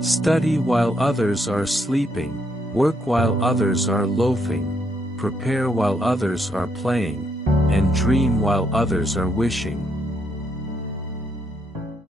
Study while others are sleeping, work while others are loafing, prepare while others are playing, and dream while others are wishing.